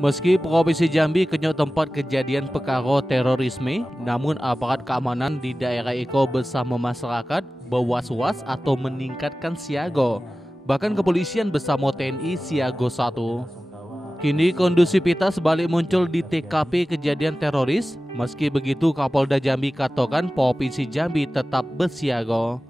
Meski Provinsi Jambi kenyot tempat kejadian perkara terorisme, namun aparat keamanan di daerah Eko bersama masyarakat berwas-was atau meningkatkan siaga. Bahkan kepolisian bersama TNI siago 1. Kini kondusivitas balik muncul di TKP kejadian teroris. Meski begitu Kapolda Jambi katakan Provinsi Jambi tetap bersiaga.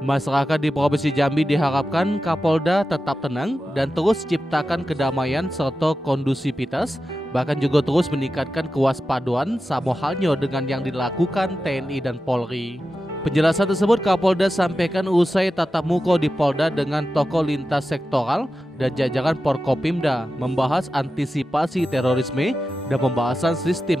Masyarakat di Provinsi Jambi diharapkan Kapolda tetap tenang dan terus ciptakan kedamaian serta kondusivitas, bahkan juga terus meningkatkan kewaspadaan sama halnya dengan yang dilakukan TNI dan Polri. Penjelasan tersebut Kapolda sampaikan usai tatap muka di Polda dengan tokoh lintas sektoral dan jajaran Porkopimda membahas antisipasi terorisme dan pembahasan sistem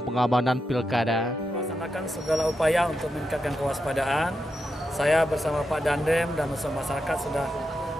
pengamanan pilkada. Melaksanakan segala upaya untuk meningkatkan kewaspadaan, saya bersama Pak Dandem dan bersama masyarakat sudah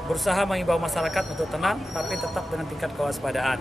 berusaha mengimbau masyarakat untuk tenang tapi tetap dengan tingkat kewaspadaan.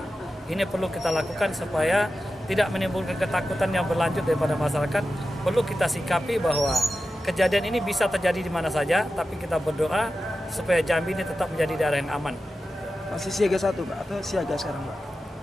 Ini perlu kita lakukan supaya tidak menimbulkan ketakutan yang berlanjut daripada masyarakat. Perlu kita sikapi bahwa kejadian ini bisa terjadi di mana saja, tapi kita berdoa supaya Jambi ini tetap menjadi daerah yang aman. Masih siaga satu Pak atau siaga sekarang Pak?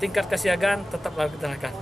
Tingkat kesiagaan tetap harus kita lakukan.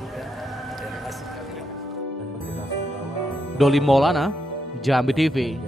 Doli Maulana, Jambi TV.